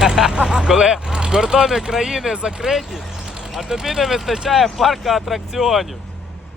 Коли кордони країни закриті, а тобі не вистачає парка атракціонів.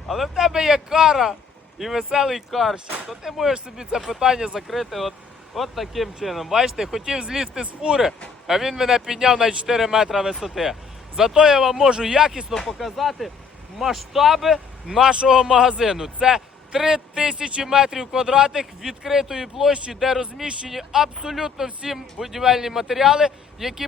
Але в тебе є кара і веселий карщик, то ти можеш собі це питання закрити от, от таким чином. Бачите, хотів злізти з фури, а він мене підняв на 4 метри висоти. Зато я вам можу якісно показати масштаби нашого магазину. Це 3000 метрів квадратних відкритої площі, де розміщені абсолютно всі будівельні матеріали, які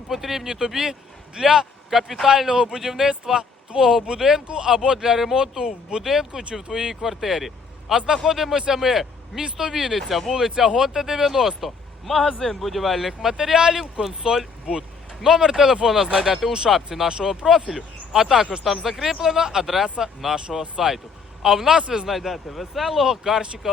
потрібні тобі для капітального будівництва твого будинку або для ремонту в будинку чи в твоїй квартирі. А знаходимося ми місто Вінниця, вулиця Гонта 90, магазин будівельних матеріалів, консоль Буд. Номер телефона знайдете у шапці нашого профілю, а також там закріплена адреса нашого сайту. А в нас ви знайдете веселого карщика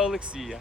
Олексія.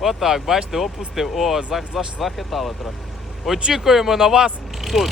Отак, бачите, опустив. О, зах, зах, захитало трохи. Очікуємо на вас тут.